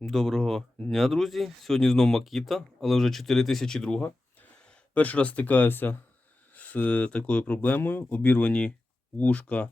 Доброго дня, друзі. Сьогодні знову Макіта, але вже 4002. Перший раз стикаюся з такою проблемою. Обірвані вушка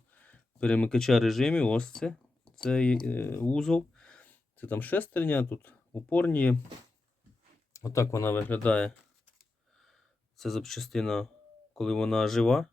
перемикача режимів. Ось це. Це е, вузол. Це там шестерня, тут упорні. Отак вона виглядає. Це запчастина, коли вона жива.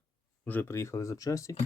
Вже приїхали запчасті.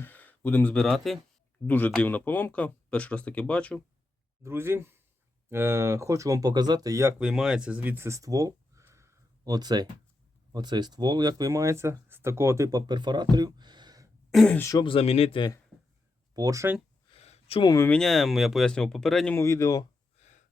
Будемо збирати. Дуже дивна поломка. Перший раз таке бачу. Друзі, Е, хочу вам показати, як виймається звідси ствол. Оцей. Оцей ствол, як виймається з такого типу перфораторів, щоб замінити поршень. Чому ми міняємо, я пояснював в попередньому відео.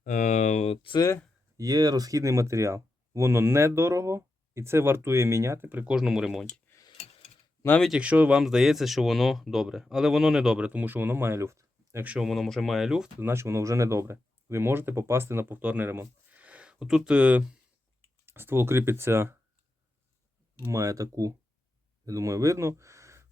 Е, це є розхідний матеріал. Воно недорого і це вартує міняти при кожному ремонті. Навіть якщо вам здається, що воно добре. Але воно не добре, тому що воно має люфт. Якщо воно вже має люфт, значить воно вже не добре ви можете попасти на повторний ремонт. Отут е, ствол кріпиться, має таку, я думаю, видно,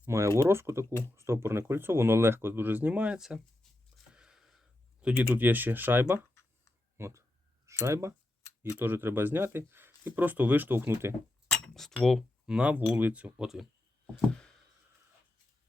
має ворозку таку, стопорне кольцо, воно легко дуже знімається. Тоді тут є ще шайба. От, Шайба. Її теж треба зняти і просто виштовхнути ствол на вулицю. От він.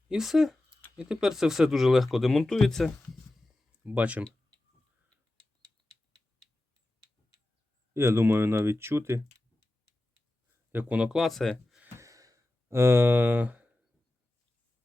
І все. І тепер це все дуже легко демонтується. Бачимо. Я думаю, навіть чути, як воно клацає. Е,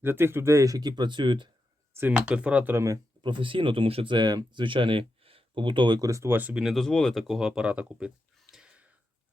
Для тих людей, які працюють цими перфораторами професійно, тому що це звичайний побутовий користувач собі не дозволить такого апарата купити.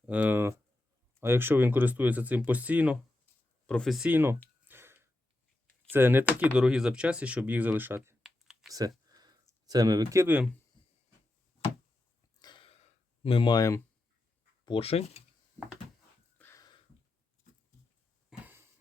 Е, А якщо він користується цим постійно, професійно, це не такі дорогі запчасті, щоб їх залишати. Все. Це ми викидуємо. Ми маємо поршень.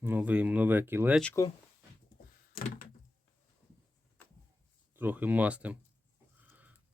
Новий, нове кілечко. Трохи мастим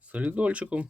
солідольчиком.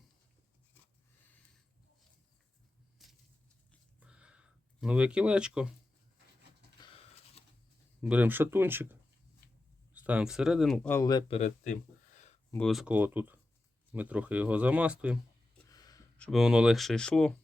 Нове кілечко. Беремо шатунчик, ставимо всередину, але перед тим обов'язково тут ми трохи його замастуємо щоб воно легше йшло.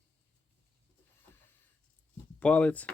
Палець.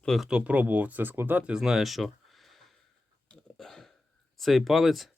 Той, хто пробував це складати, знає, що цей палець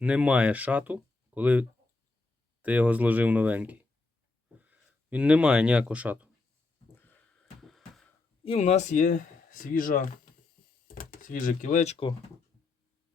не має шату, коли ти його зложив новенький. Він не має ніякого шату. І в нас є свіжа, свіже кілечко.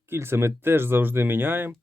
Кільця ми теж завжди міняємо.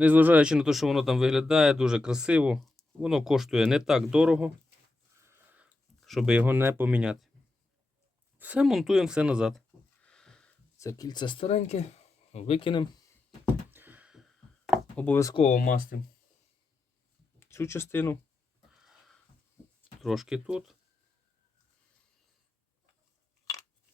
Незважаючи на те, що воно там виглядає дуже красиво, воно коштує не так дорого, щоб його не поміняти. Все монтуємо все назад. Це кільце стареньке, викинемо. Обов'язково мастимо цю частину. Трошки тут.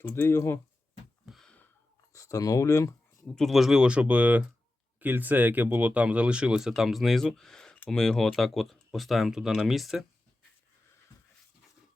Туди його встановлюємо. Тут важливо, щоб кільце, яке було там, залишилося там знизу. Ми його отак от поставимо туди на місце.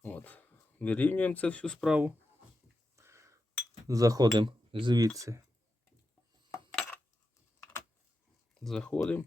От. Вирівнюємо це всю справу. Заходимо звідси. Заходимо.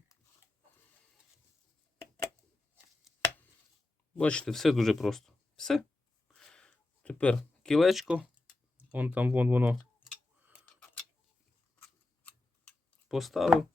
Бачите, все дуже просто. Все. Тепер кілечко. Вон там вон воно поставив.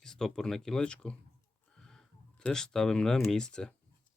І стопорне кілечко теж ставимо на місце.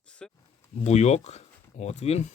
Все. Буйок, от він.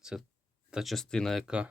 Це та частина, яка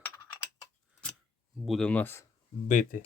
буде в нас бити.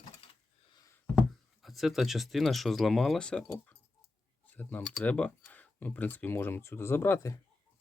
А це та частина, що зламалася. Оп, це нам треба. Ми, в принципі, можемо сюди забрати.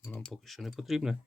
Нам поки що не потрібне.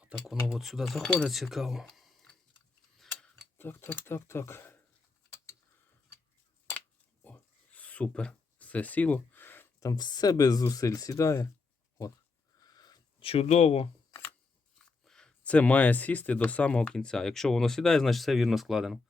Отак воно от сюди заходить цікаво. Так, так, так, так. О, Супер. Все сіло. Там все без зусиль сідає. От. Чудово. Це має сісти до самого кінця. Якщо воно сідає, значить все вірно складено.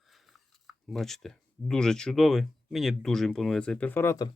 Бачите, дуже чудовий. Мені дуже імпонує цей перфоратор.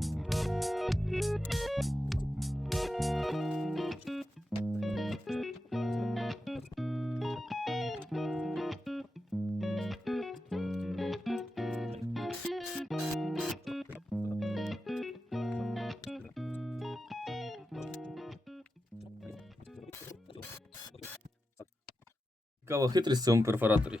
Цікава хитрість в цьому перфораторі.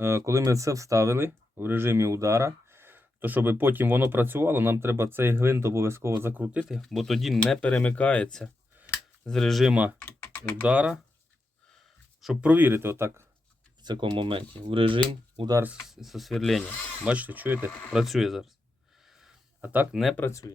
Е, Коли ми це вставили в режимі удара, то щоб потім воно працювало, нам треба цей гвинт обов'язково закрутити, бо тоді не перемикається з режима удара. Щоб провірити отак в такому моменті. В режим удар сверлення. Бачите, чуєте? Працює зараз. А так не працює.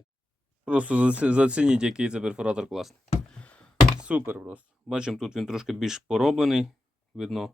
Просто зацініть, який це перфоратор класний. Супер просто. Бачимо, тут він трошки більш пороблений. Видно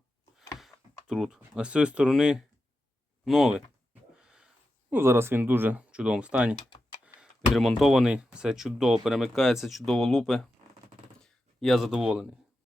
труд. А з цієї сторони новий. Ну, зараз він дуже в чудовому стані. Відремонтований, все чудово перемикається, чудово лупи. Я задоволений.